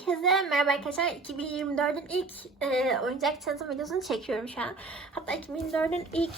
Herkese merhaba arkadaşlar. 2024'ün ilk e, oyuncak tanıtım videosunu çekiyorum şu an. Hatta 2024'ün ilk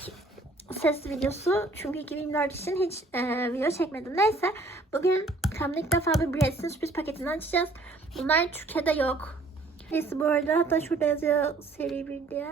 ses videosu. Çünkü 2024 için hiç e, video çekmedim. Neyse bugün kanalda ilk defa bir Bratst'in sürpriz paketini açacağız. Bunlar Türkiye'de yok. Neyse bu arada hatta şurada yazıyor seri 1 diye.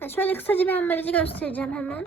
Yani şöyle kısaca bir ambalajı göstereceğim hemen.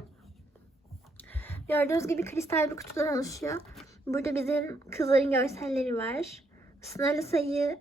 Gördüğünüz gibi kristal bir kutudan oluşuyor. Burada bizim kızların görselleri var. Sınırlı sayı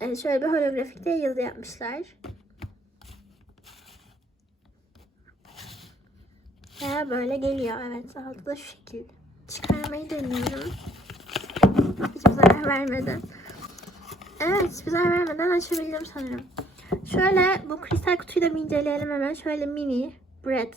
e, şöyle bir holografikte yazı yapmışlar. Ve böyle geliyor. Evet altı da şu şekil. Çıkarmayı deniyorum. Hiçbir zarar vermeden. Evet hiçbir zarar vermeden açabildim sanırım. Şöyle bu kristal kutuyu da bir inceleyelim hemen. Şöyle mini bread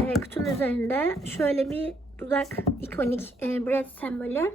e, kutunun üzerinde şöyle bir dudak ikonik e, bread sembolü.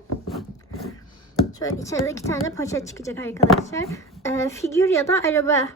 Şöyle içeride iki tane poşet çıkacak arkadaşlar. E, figür ya da araba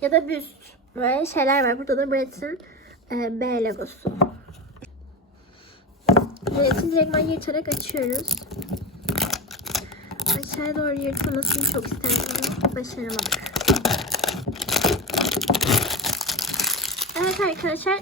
ya da büst böyle şeyler var. Burada da Brett'in e, B logosu. Brett'in direktman yırtarak açıyoruz. Aşağıya doğru yırtılmasını çok isterdim ama başaramadık. Evet arkadaşlar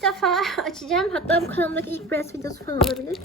ilk defa açacağım. Hatta bu kanalımdaki ilk breast videosu falan olabilir.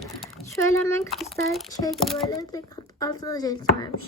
Şöyle hemen kristal şey gibi böyle direkt altına da varmış.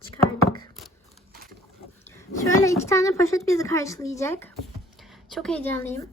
Çıkardık. Şöyle iki tane poşet bizi karşılayacak. Çok heyecanlıyım.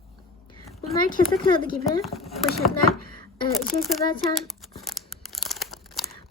Bunlar kese kağıdı gibi poşetler. Ee, içerisinde zaten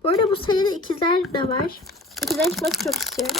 bu arada bu seride ikizler de var. İkizler çıkması çok istiyorum.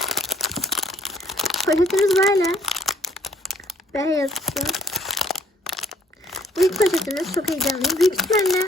Poşetimiz böyle. Beyazı. Büyük poşetimiz çok heyecanlıyım. Büyük ihtimalle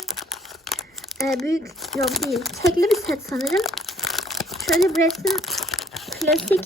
e, büyük yok değil. Tekli bir set sanırım. Şöyle Brest'in klasik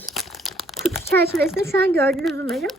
kutu çerçevesinde şu an gördünüz umarım.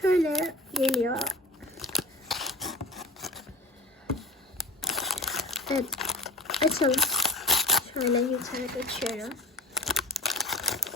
Şöyle geliyor. Evet. Açalım. Şöyle yutarak açıyorum.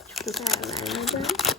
Çok güzel vermeden.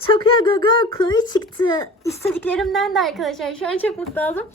Tokyo Gogo Chloe çıktı. İstediklerimden de arkadaşlar. Şu an çok mutlu oldum.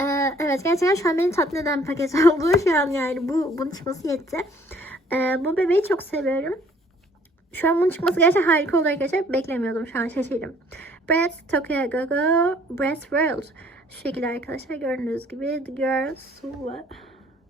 Ee, evet gerçekten şu an beni tatmin eden paket oldu. Şu an yani bu bunun çıkması yetti. Ee, bu bebeği çok seviyorum. Şu an bunun çıkması gerçekten harika oldu arkadaşlar. Beklemiyordum şu an şaşırdım. Breath Tokyo Gogo Breath World. Şu şekilde arkadaşlar gördüğünüz gibi The Girls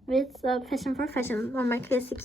with Fashion for Fashion. Normal klasik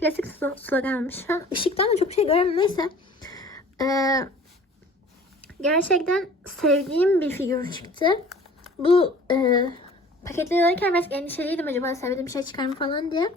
klasik slo- sloganmış. An ışıktan da çok şey göremiyorum. Neyse. Ee, gerçekten sevdiğim bir figür çıktı. Bu e, paketleri alırken biraz endişeliydim acaba sevdiğim bir şey çıkar mı falan diye.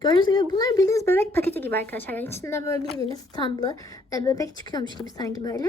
Gördüğünüz gibi bunlar bildiğiniz bebek paketi gibi arkadaşlar. Yani içinde böyle bildiğiniz tablo e, bebek çıkıyormuş gibi sanki böyle.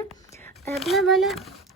E, bunlar böyle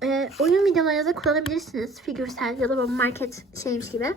e, oyun videolarınızda kullanabilirsiniz. Figürsel ya da böyle market şeymiş gibi.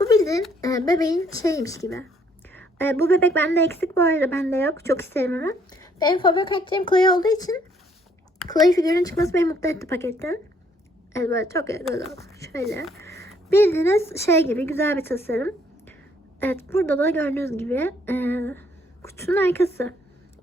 Bu bildiğin e, bebeğin şeymiş gibi. E, bu bebek bende eksik bu arada bende yok. Çok isterim ama. Benim favori karakterim Chloe olduğu için Chloe figürünün çıkması beni mutlu etti paketten. Evet böyle çok güzel. Şöyle. Bildiğiniz şey gibi güzel bir tasarım. Evet burada da gördüğünüz gibi e, kutunun arkası.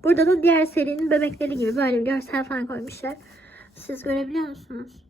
Burada da diğer serinin bebekleri gibi böyle bir görsel falan koymuşlar. Siz görebiliyor musunuz?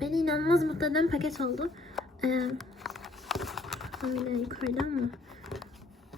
Beni inanılmaz mutlu eden paket oldu. Ee, yukarıdan mı?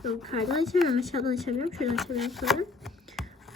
Yok yukarıdan açamıyorum. Aşağıdan açabiliyorum. Şuradan açabiliyorum sanırım.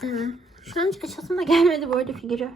Ee, şu an hiç açasım da gelmedi bu arada figürü.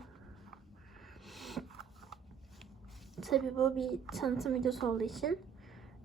Tabii bu bir tanıtım videosu olduğu için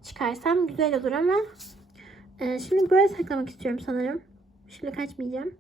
çıkarsam güzel olur ama e, şimdi böyle saklamak istiyorum sanırım. Şimdi kaçmayacağım.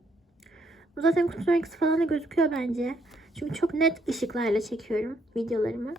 Bu zaten kutunun arkası falan da gözüküyor bence. Çünkü çok net ışıklarla çekiyorum videolarımı.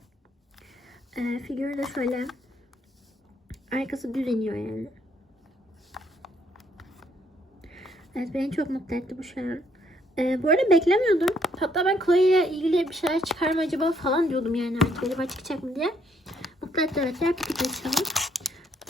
E, figürü de şöyle arkası düz iniyor yani. Evet beni çok mutlu etti bu an. Ee, bu arada beklemiyordum. Hatta ben Chloe ile ilgili bir şeyler çıkar mı acaba falan diyordum yani artık acaba çıkacak mı diye. Mutlu etti evet. Diğer paketi açalım.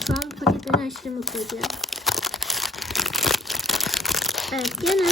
Şu an bu paket beni aşırı mutlu ediyor. Evet gene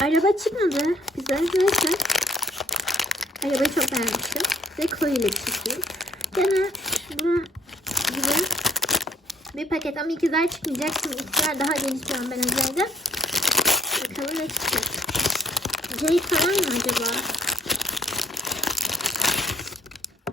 araba çıkmadı bize. Neyse. Arabayı çok beğenmiştim. Ve Chloe ile çıktı. Gene bunun gibi bir paket ama ikizler çıkmayacak. Şimdi ikizler daha geniş bir ambalajlarda. Bakalım ne çıkacak. Jay falan mı acaba?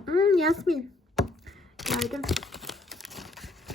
Hmm, Yasmin. Gördüm.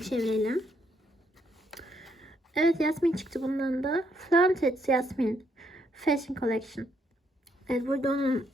Çevirelim. Evet Yasmin çıktı bundan da. Flaunted Yasmin Fashion Collection. Evet burada onun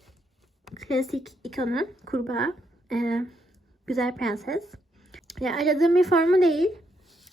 klasik ikonu kurbağa. Ee, güzel prenses. Ya aradığım bir formu değil.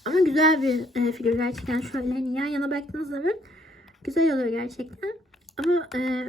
Ama güzel bir e, figür gerçekten şöyle hani yan yana baktığınız zaman güzel oluyor gerçekten. Ama e,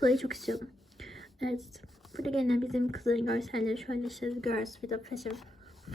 Chloe'yi çok istiyordum. Evet. Burada gene bizim kızların görselleri şöyle işte girls with a passion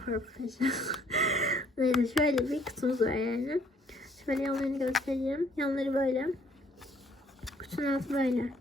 for fashion. Neyse şöyle bir kutumuz var yani. Şöyle yanlarını göstereyim. Yanları böyle. Kutunun altı böyle.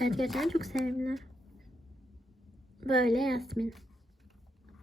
Evet gerçekten çok sevimli. Böyle Yasmin.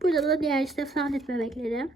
Burada da diğer işte Flanet bebekleri.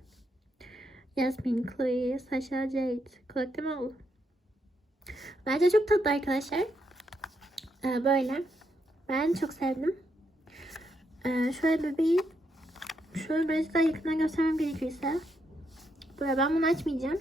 Yasmin, Chloe, Sasha, Jade. Collect them all. Bence çok tatlı arkadaşlar. Ee, böyle. Ben çok sevdim. Ee, şöyle bebeği şöyle biraz daha yakından göstermem gerekirse. Böyle ben bunu açmayacağım.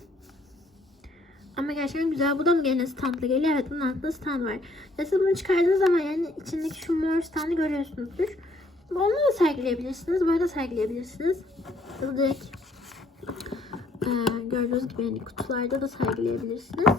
Ama gerçekten güzel. Bu da mı gene standla geliyor? Evet bunun altında stand var. Ya siz bunu çıkardığınız zaman yani içindeki şu mor standı görüyorsunuzdur. Onu da sergileyebilirsiniz. Böyle de sergileyebilirsiniz. Direkt e, gördüğünüz gibi yani kutularda da sergileyebilirsiniz.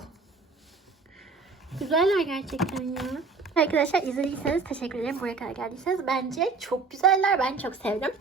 Güzeller gerçekten ya. Arkadaşlar izlediyseniz teşekkür ederim. Buraya kadar geldiyseniz bence çok güzeller. Ben çok sevdim.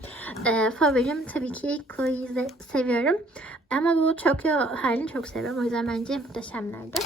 Ee, favorim tabii ki Chloe'yi seviyorum. Ama bu Tokyo halini çok seviyorum. O yüzden bence muhteşemlerdi.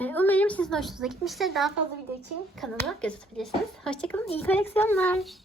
Ee, umarım sizin hoşunuza gitmiştir. Daha fazla video için kanalıma göz atabilirsiniz. Hoşçakalın. İyi koleksiyonlar.